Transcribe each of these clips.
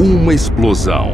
uma explosão.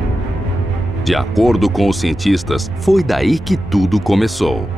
De acordo com os cientistas, foi daí que tudo começou.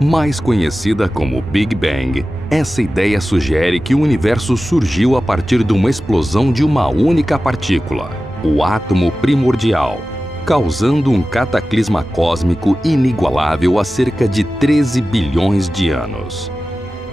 Mais conhecida como Big Bang, essa ideia sugere que o universo surgiu a partir de uma explosão de uma única partícula, o átomo primordial, causando um cataclisma cósmico inigualável há cerca de 13 bilhões de anos.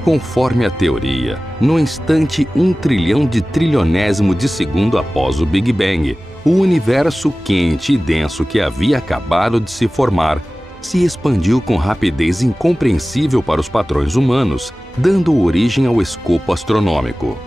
Conforme a teoria, no instante um trilhão de trilionésimo de segundo após o Big Bang, o universo quente e denso que havia acabado de se formar se expandiu com rapidez incompreensível para os padrões humanos, dando origem ao escopo astronômico.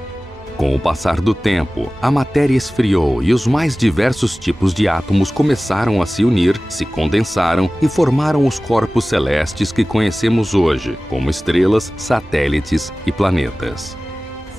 Com o passar do tempo, a matéria esfriou e os mais diversos tipos de átomos começaram a se unir, se condensaram e formaram os corpos celestes que conhecemos hoje, como estrelas, satélites e planetas.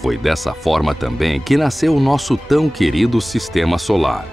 Foi dessa forma também que nasceu o nosso tão querido Sistema Solar.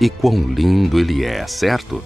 E quão lindo ele é, certo?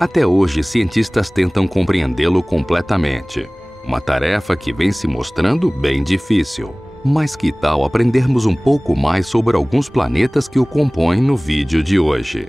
Até hoje, cientistas tentam compreendê-lo completamente. Uma tarefa que vem se mostrando bem difícil. Mas que tal aprendermos um pouco mais sobre alguns planetas que o compõem no vídeo de hoje?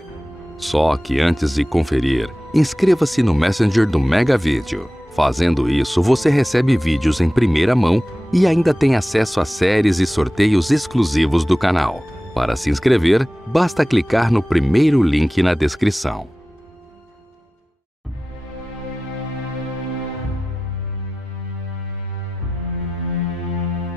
Só que antes de conferir, inscreva-se no Messenger do Mega Vídeo. Fazendo isso, você recebe vídeos em primeira mão e ainda tem acesso a séries e sorteios exclusivos do canal. Para se inscrever, basta clicar no primeiro link na descrição.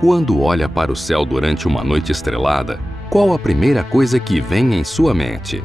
Quando olha para o céu durante uma noite estrelada, qual a primeira coisa que vem em sua mente?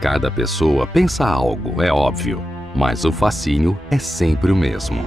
Cada pessoa pensa algo, é óbvio, mas o fascínio é sempre o mesmo.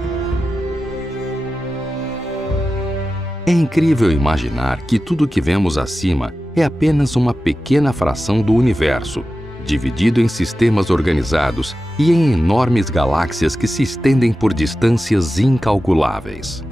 É incrível imaginar que tudo que vemos acima é apenas uma pequena fração do universo, dividido em sistemas organizados e em enormes galáxias que se estendem por distâncias incalculáveis.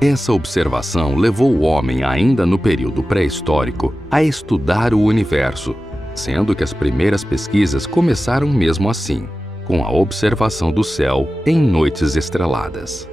Essa observação levou o homem, ainda no período pré-histórico, a estudar o universo, sendo que as primeiras pesquisas começaram mesmo assim, com a observação do céu em noites estreladas.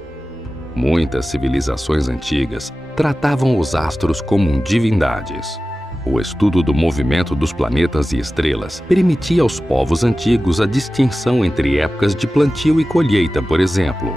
Muitas civilizações antigas tratavam os astros como divindades. O estudo do movimento dos planetas e estrelas permitia aos povos antigos a distinção entre épocas de plantio e colheita, por exemplo,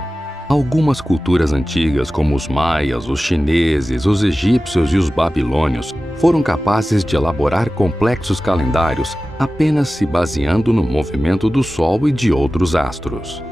Algumas culturas antigas, como os maias, os chineses, os egípcios e os babilônios, foram capazes de elaborar complexos calendários apenas se baseando no movimento do Sol e de outros astros.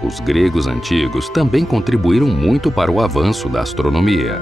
Os gregos antigos também contribuíram muito para o avanço da astronomia.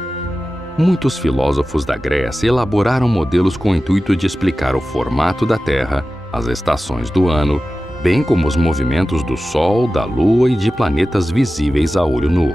Muitos filósofos da Grécia elaboraram modelos com o intuito de explicar o formato da Terra, as estações do ano bem como os movimentos do Sol, da Lua e de planetas visíveis a olho nu.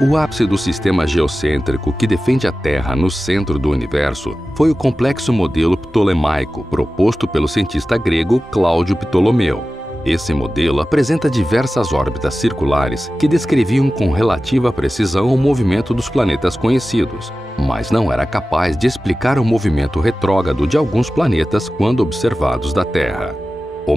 O ápice do sistema geocêntrico que defende a Terra no centro do universo foi o complexo modelo ptolemaico proposto pelo cientista grego Cláudio Ptolomeu. Esse modelo apresenta diversas órbitas circulares que descreviam com relativa precisão o movimento dos planetas conhecidos, mas não era capaz de explicar o movimento retrógrado de alguns planetas quando observados da Terra. O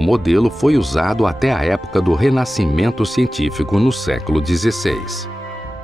modelo foi usado até a época do Renascimento científico no século XVI.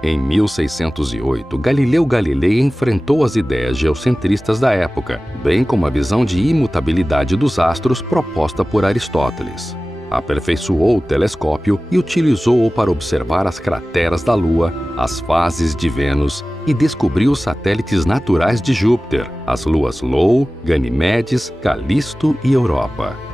Em 1608, Galileu Galilei enfrentou as ideias geocentristas da época, bem como a visão de imutabilidade dos astros proposta por Aristóteles. Aperfeiçoou o telescópio e utilizou-o para observar as crateras da Lua, as fases de Vênus e descobriu os satélites naturais de Júpiter, as luas Lou, Ganimedes, Calisto e Europa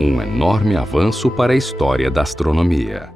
um enorme avanço para a história da astronomia.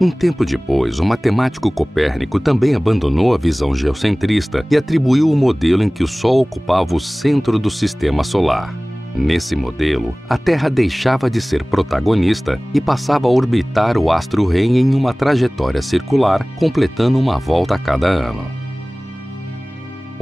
Um tempo depois, o matemático Copérnico também abandonou a visão geocentrista e atribuiu o modelo em que o Sol ocupava o centro do sistema solar. Nesse modelo, a Terra deixava de ser protagonista e passava a orbitar o astro-rei em uma trajetória circular, completando uma volta a cada ano.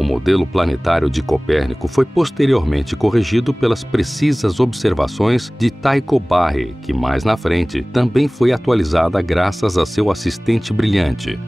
O modelo planetário de Copérnico foi posteriormente corrigido pelas precisas observações de Tycho Brahe, que mais na frente também foi atualizada graças a seu assistente brilhante,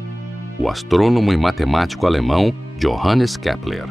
o astrônomo e matemático alemão Johannes Kepler.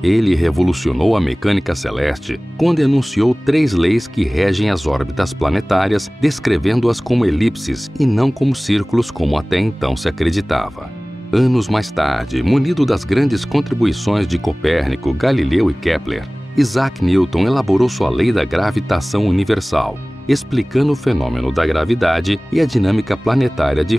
Ele revolucionou a mecânica celeste quando enunciou três leis que regem as órbitas planetárias, descrevendo-as como elipses e não como círculos como até então se acreditava. Anos mais tarde, munido das grandes contribuições de Copérnico, Galileu e Kepler, Isaac Newton elaborou sua lei da gravitação universal, explicando o fenômeno da gravidade e a dinâmica planetária de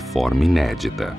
forma inédita.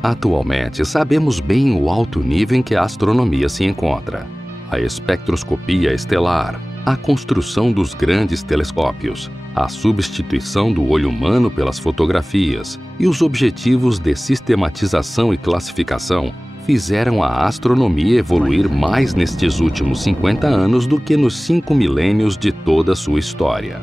Atualmente, sabemos bem o alto nível em que a astronomia se encontra. A espectroscopia estelar, a construção dos grandes telescópios, a substituição do olho humano pelas fotografias e os objetivos de sistematização e classificação fizeram a astronomia evoluir mais nestes últimos 50 anos do que nos cinco milênios de toda sua história.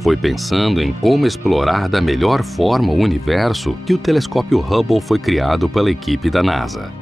Foi pensando em como explorar da melhor forma o universo que o telescópio Hubble foi criado pela equipe da NASA.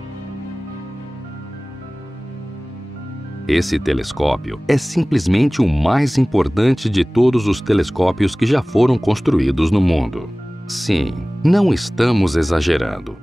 Esse telescópio é simplesmente o mais importante de todos os telescópios que já foram construídos no mundo. Sim, não estamos exagerando.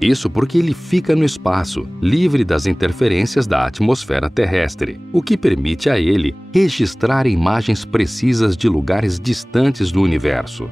Isso porque ele fica no espaço, livre das interferências da atmosfera terrestre, o que permite a ele registrar imagens precisas de lugares distantes do universo.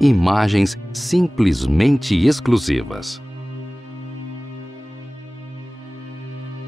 Imagens simplesmente exclusivas.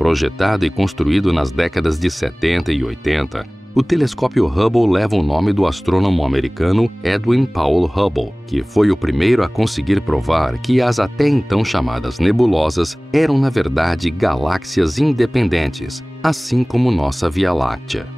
Projetado e construído nas décadas de 70 e 80, o telescópio Hubble leva o nome do astrônomo americano Edwin Powell Hubble, que foi o primeiro a conseguir provar que as até então chamadas nebulosas eram na verdade galáxias independentes, assim como nossa Via Láctea.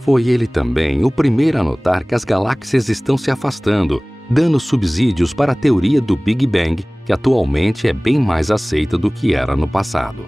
Foi ele também o primeiro a notar que as galáxias estão se afastando, dando subsídios para a teoria do Big Bang, que atualmente é bem mais aceita do que era no passado.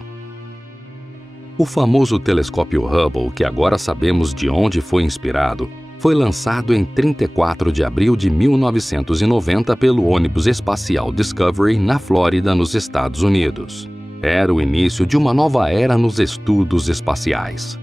O famoso telescópio Hubble, que agora sabemos de onde foi inspirado, foi lançado em 34 de abril de 1990 pelo ônibus espacial Discovery na Flórida, nos Estados Unidos. Era o início de uma nova era nos estudos espaciais.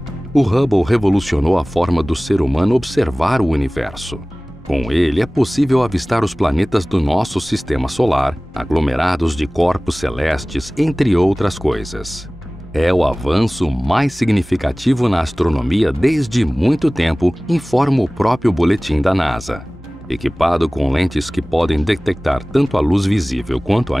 O Hubble revolucionou a forma do ser humano observar o universo. Com ele, é possível avistar os planetas do nosso sistema solar, aglomerados de corpos celestes, entre outras coisas. É o avanço mais significativo na astronomia desde muito tempo, informa o próprio boletim da NASA. Equipado com lentes que podem detectar tanto a luz visível quanto a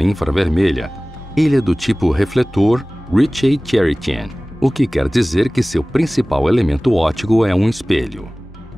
infravermelha, ele é do tipo refletor Ritchey-Chrétien, o que quer dizer que seu principal elemento óptico é um espelho.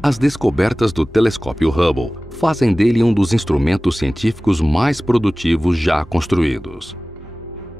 As descobertas do telescópio Hubble fazem dele um dos instrumentos científicos mais produtivos já construídos.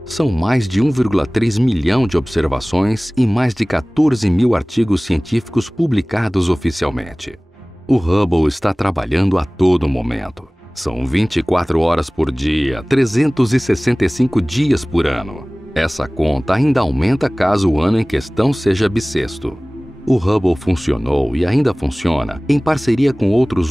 São mais de 1,3 milhão de observações e mais de 14 mil artigos científicos publicados oficialmente. O Hubble está trabalhando a todo momento. São 24 horas por dia, 365 dias por ano. Essa conta ainda aumenta caso o ano em questão seja bissexto. O Hubble funcionou e ainda funciona em parceria com outros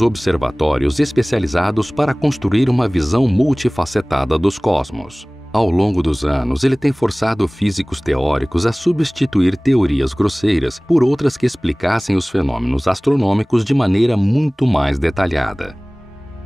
observatórios especializados para construir uma visão multifacetada dos cosmos. Ao longo dos anos, ele tem forçado físicos teóricos a substituir teorias grosseiras por outras que explicassem os fenômenos astronômicos de maneira muito mais detalhada.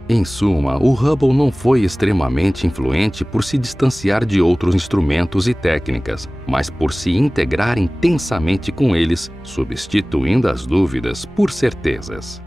Em suma, o Hubble não foi extremamente influente por se distanciar de outros instrumentos e técnicas, mas por se integrar intensamente com eles, substituindo as dúvidas por certezas.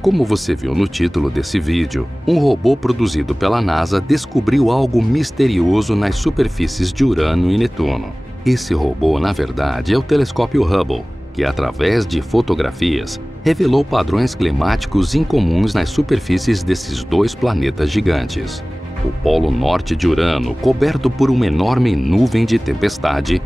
Como você viu no título desse vídeo, um robô produzido pela NASA descobriu algo misterioso nas superfícies de Urano e Netuno. Esse robô, na verdade, é o telescópio Hubble, que, através de fotografias, revelou padrões climáticos incomuns nas superfícies desses dois planetas gigantes. O Polo Norte de Urano, coberto por uma enorme nuvem de tempestade,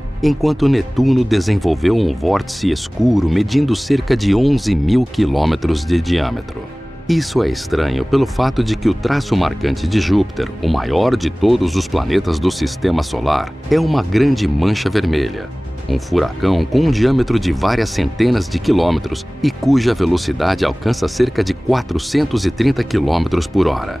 enquanto Netuno desenvolveu um vórtice escuro medindo cerca de 11 mil quilômetros de diâmetro. Isso é estranho pelo fato de que o traço marcante de Júpiter, o maior de todos os planetas do Sistema Solar, é uma grande mancha vermelha, um furacão com um diâmetro de várias centenas de quilômetros e cuja velocidade alcança cerca de 430 quilômetros por hora.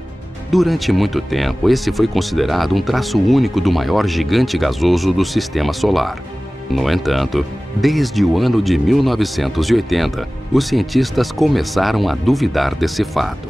Durante muito tempo, esse foi considerado um traço único do maior gigante gasoso do sistema solar. No entanto, desde o ano de 1980, os cientistas começaram a duvidar desse fato.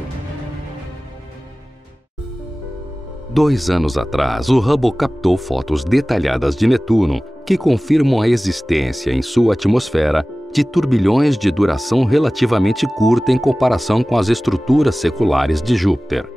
Dois anos atrás, o Hubble captou fotos detalhadas de Netuno que confirmam a existência em sua atmosfera de turbilhões de duração relativamente curta em comparação com as estruturas seculares de Júpiter.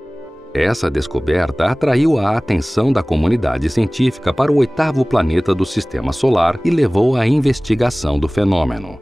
Essa descoberta atraiu a atenção da comunidade científica para o oitavo planeta do Sistema Solar e levou à investigação do fenômeno.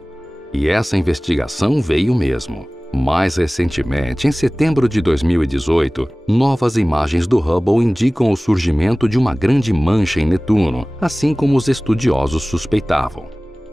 E essa investigação veio mesmo. Mais recentemente, em setembro de 2018, novas imagens do Hubble indicam o surgimento de uma grande mancha em Netuno, assim como os estudiosos suspeitavam.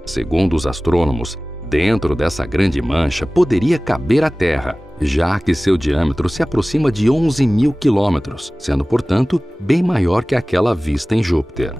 Segundo os astrônomos, dentro dessa grande mancha poderia caber a Terra, já que seu diâmetro se aproxima de 11 mil quilômetros, sendo, portanto, bem maior que aquela vista em Júpiter.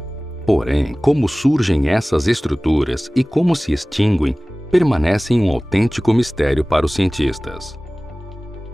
Porém, como surgem essas estruturas e como se extinguem permanecem um autêntico mistério para os cientistas.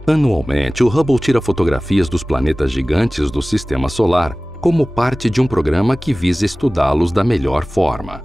Anualmente, o Hubble tira fotografias dos planetas gigantes do Sistema Solar como parte de um programa que visa estudá-los da melhor forma.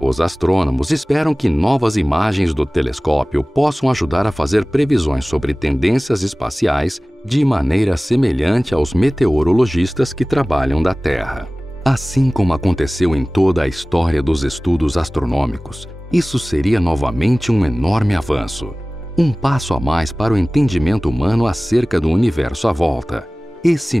Os astrônomos esperam que novas imagens do telescópio possam ajudar a fazer previsões sobre tendências espaciais de maneira semelhante aos meteorologistas que trabalham da Terra. Assim como aconteceu em toda a história dos estudos astronômicos, isso seria novamente um enorme avanço. Um passo a mais para o entendimento humano acerca do universo à volta, esse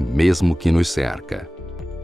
mesmo que nos cerca.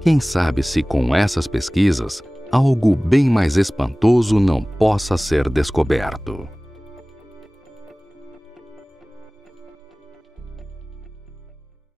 Quem sabe se com essas pesquisas algo bem mais espantoso não possa ser descoberto.